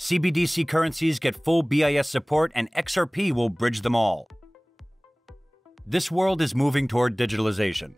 CBDC currencies get full BIS support and XRP will bridge them all. This world is moving toward digitalization.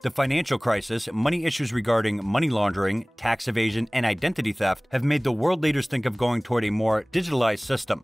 The financial crisis, money issues regarding money laundering, tax evasion, and identity theft have made the world leaders think of going toward a more digitalized system.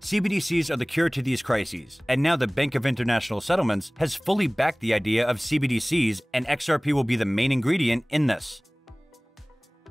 CBDCs are the cure to these crises, and now the Bank of International Settlements has fully backed the idea of CBDCs, and XRP will be the main ingredient in this.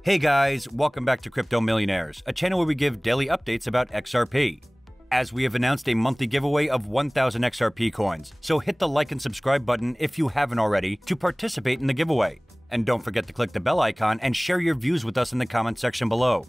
Hey guys, welcome back to Crypto Millionaires, a channel where we give daily updates about XRP. As we have announced a monthly giveaway of 1000 XRP coins, so hit the like and subscribe button if you haven't already to participate in the giveaway. And don't forget to click the bell icon and share your views with us in the comment section below.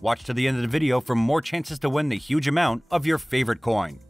Watch to the end of the video for more chances to win the huge amount of your favorite coin.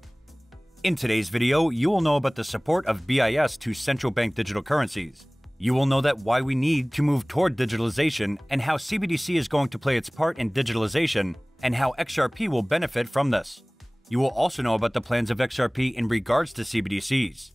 In today's video, you will know about the support of BIS to central bank digital currencies. You will know that why we need to move toward digitalization and how CBDC is going to play its part in digitalization and how XRP will benefit from this. You will also know about the plans of XRP in regards to CBDCs.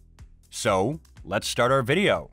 So, let's start our video.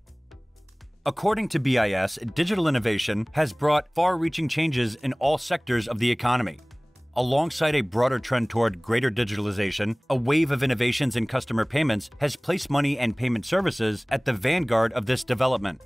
According to BIS, digital innovation has brought far-reaching changes in all sectors of the economy. Alongside a broader trend toward greater digitalization, a wave of innovations in customer payments has placed money and payment services at the vanguard of this development.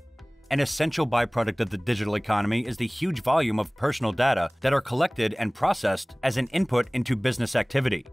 An essential byproduct of the digital economy is the huge volume of personal data that are collected and processed as an input into business activity.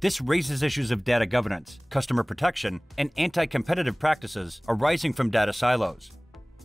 This raises issues of data governance, customer protection, and anti-competitive practices arising from data silos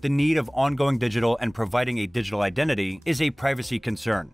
the need of ongoing digital and providing a digital identity is a privacy concern.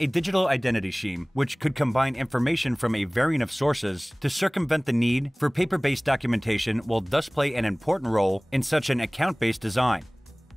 A digital identity scheme, which could combine information from a variant of sources to circumvent the need for paper-based documentation will thus play an important role in such an account-based design.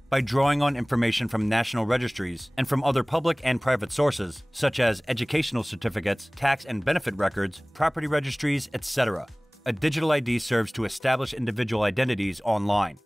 By drawing on information from national registries and from other public and private sources, such as educational certificates, tax and benefit records, property registries, etc., a digital ID serves to establish individual identities online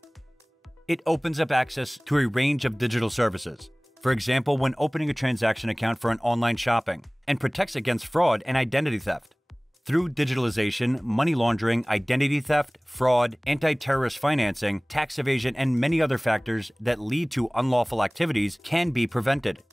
it opens up access to a range of digital services. For example, when opening a transaction account for an online shopping, and protects against fraud and identity theft. Through digitalization, money laundering, identity theft, fraud, anti terrorist financing, tax evasion, and many other factors that lead to unlawful activities can be prevented.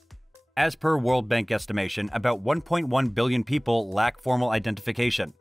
As per World Bank estimation, about 1.1 billion people lack formal identification,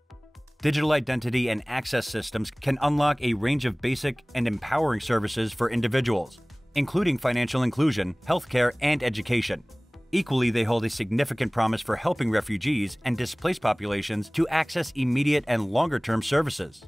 digital identity and access systems can unlock a range of basic and empowering services for individuals, including financial inclusion, healthcare, and education. Equally, they hold a significant promise for helping refugees and displaced populations to access immediate and longer term services.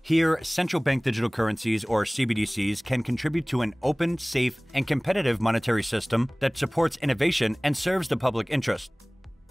Here, central bank digital currencies, or CBDCs, can contribute to an open, safe, and competitive monetary system that supports innovation and serves the public interest.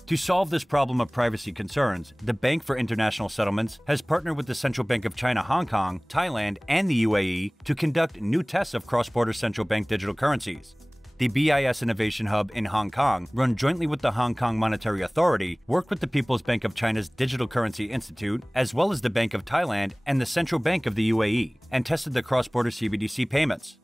To solve this problem of privacy concerns, the Bank for International Settlements has partnered with the Central Bank of China Hong Kong, Thailand, and the UAE to conduct new tests of cross-border central bank digital currencies. The BIS Innovation Hub in Hong Kong, run jointly with the Hong Kong Monetary Authority, worked with the People's Bank of China's Digital Currency Institute, as well as the Bank of Thailand and the Central Bank of the UAE, and tested the cross-border CBDC payments.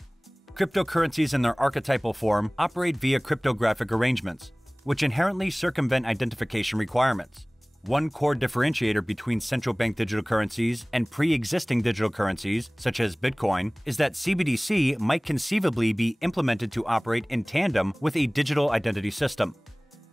Cryptocurrencies in their archetypal form operate via cryptographic arrangements, which inherently circumvent identification requirements. One core differentiator between central bank digital currencies and pre-existing digital currencies, such as Bitcoin, is that CBDC might conceivably be implemented to operate in tandem with a digital identity system.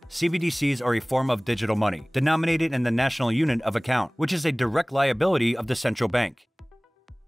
CBDCs are a form of digital money, denominated in the national unit of account, which is a direct liability of the central bank.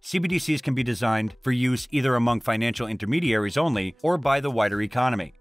CBDCs can be designed for use either among financial intermediaries only or by the wider economy.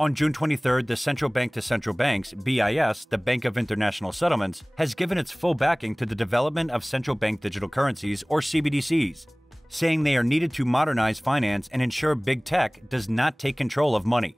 On June 23rd, the Central Bank to Central Banks, BIS, the Bank of International Settlements, has given its full backing to the development of central bank digital currencies, or CBDCs, saying they are needed to modernize finance and ensure big tech does not take control of money.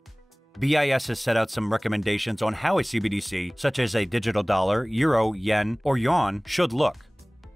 BIS has set out some recommendations on how a CBDC, such as a digital dollar, euro, yen, or yuan, should look.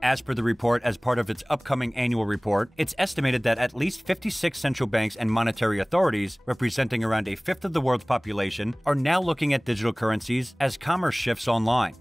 As per the report, as part of its upcoming annual report, it's estimated that at least 56 central banks and monetary authorities, representing around a fifth of the world's population, are now looking at digital currencies as commerce shifts online.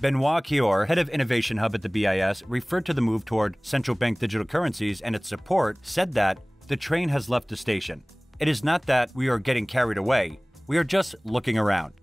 Benoit Cœuré, head of Innovation Hub at the BIS, referred to the move toward central bank digital currencies and its support, said that the train has left the station. It is not that we are getting carried away, we are just looking around.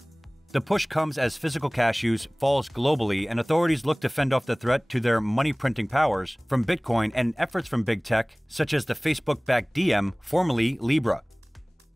The push comes as physical cash use falls globally and authorities look to fend off the threat to their money printing powers from Bitcoin and efforts from big tech, such as the Facebook backed Diem, formerly Libra.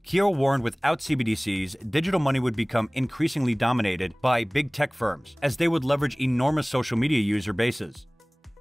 Keogh warned without CBDCs, digital money would become increasingly dominated by big tech firms, as they would leverage enormous social media user bases.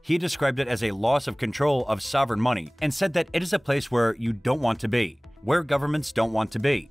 He described it as a loss of control of sovereign money and said that it is a place where you don't want to be, where governments don't want to be.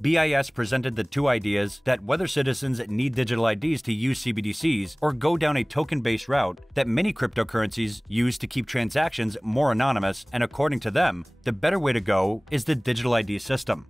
BIS presented the two ideas that whether citizens need digital IDs to use CBDCs or go down a token based route that many cryptocurrencies use to keep transactions more anonymous, and according to them, the better way to go is the digital ID system.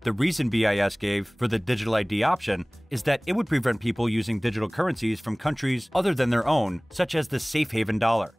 The reason BIS gave for the digital ID option is that it would prevent people using digital currencies from countries other than their own, such as the safe haven dollar.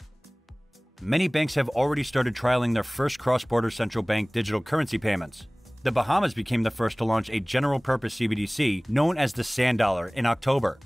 Many banks have already started trialing their first cross border central bank digital currency payments. The Bahamas became the first to launch a general purpose CBDC known as the Sand Dollar in October.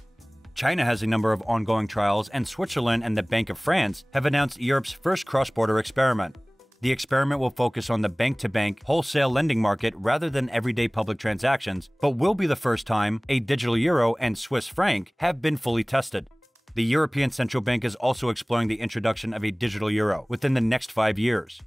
China has a number of ongoing trials, and Switzerland and the Bank of France have announced Europe's first cross border experiment. The experiment will focus on the bank to bank wholesale lending market rather than everyday public transactions, but will be the first time a digital euro and Swiss franc have been fully tested. The European Central Bank is also exploring the introduction of a digital euro within the next five years.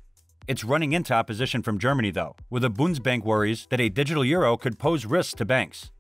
It's running into opposition from Germany, though, where the Bundesbank worries that a digital euro could pose risks to banks.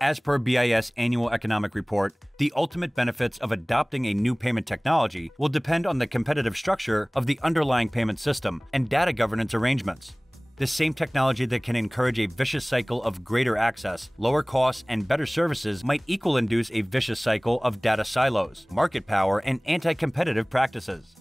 As per BIS annual economic report, the ultimate benefits of adopting a new payment technology will depend on the competitive structure of the underlying payment system and data governance arrangements. The same technology that can encourage a vicious cycle of greater access, lower costs, and better services might equal induce a vicious cycle of data silos, market power, and anti competitive practices.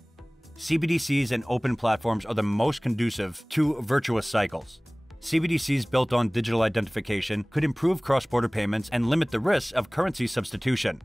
CBDCs and open platforms are the most conducive to virtuous cycles. CBDCs built on digital identification could improve cross border payments and limit the risks of currency substitution.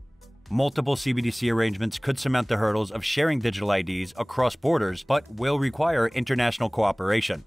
Multiple CBDC arrangements could surmount the hurdles of sharing digital IDs across borders, but will require international cooperation.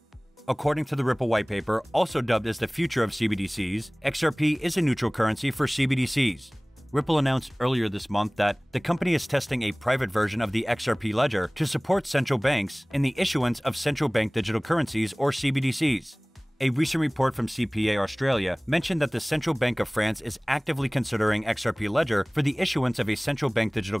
According to the Ripple white paper, also dubbed as the future of CBDCs, XRP is a neutral currency for CBDCs. Ripple announced earlier this month that the company is testing a private version of the XRP ledger to support central banks in the issuance of central bank digital currencies or CBDCs. A recent report from CPA Australia mentioned that the Central Bank of France is actively considering XRP Ledger for the issuance of a central bank digital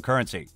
currency.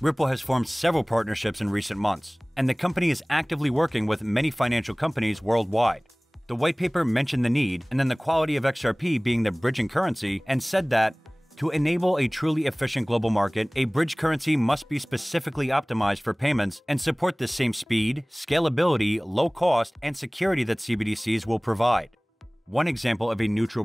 Ripple has formed several partnerships in recent months, and the company is actively working with many financial companies worldwide. The white paper mentioned the need and then the quality of XRP being the bridging currency and said that to enable a truly efficient global market, a bridge currency must be specifically optimized for payments and support the same speed, scalability, low cost, and security that CBDCs will provide. One example of a neutral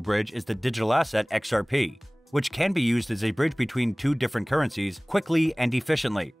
bridge is the digital asset XRP, which can be used as a bridge between two different currencies quickly and efficiently.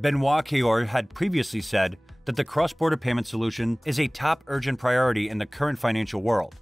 Benoit Cœur had previously said that the cross-border payment solution is a top urgent priority in the current financial world.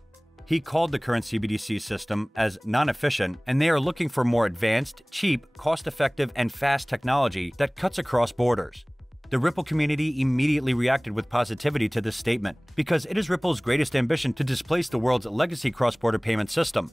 He called the current CBDC system as non-efficient, and they are looking for more advanced, cheap, cost-effective, and fast technology that cuts across borders. The Ripple community immediately reacted with positivity to this statement, because it is Ripple's greatest ambition to displace the world's legacy cross-border payment system.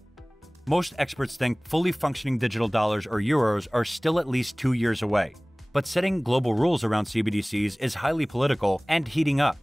Most experts think fully functioning digital dollars or euros are still at least two years away. But setting global rules around CBDCs is highly political and heating up.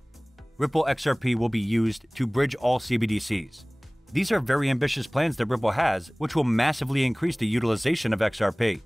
Ripple XRP will be used to bridge all CBDCs. These are very ambitious plans that Ripple has, which will massively increase the utilization of XRP.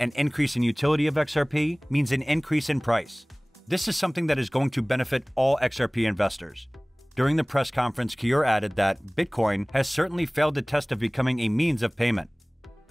An increase in utility of XRP means an increase in price. This is something that is going to benefit all XRP investors. During the press conference, Cœur added that Bitcoin has certainly failed the test of becoming a means of payment.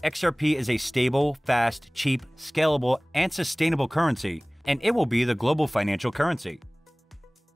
XRP is a stable, fast, cheap, scalable, and sustainable currency, and it will be the global financial currency.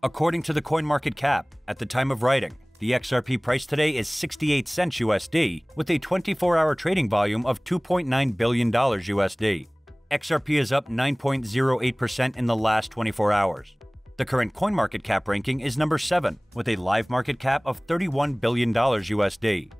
According to the CoinMarketCap, at the time of writing, the XRP price today is 68 cents USD, with a 24 hour trading volume of $2.9 billion USD. XRP is up 9.08% in the last 24 hours. The current CoinMarketCap ranking is number 7, with a live market cap of $31 billion USD.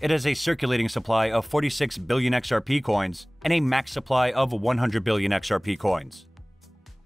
It has a circulating supply of 46 billion XRP coins and a max supply of 100 billion XRP coins.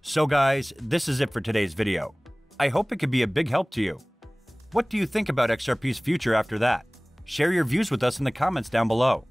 So guys, this is it for today's video. I hope it could be a big help to you. What do you think about XRP's future after that? Share your views with us in the comments down below.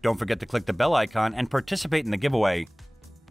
Don't forget to click the bell icon and participate in the giveaway.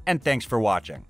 And thanks for watching.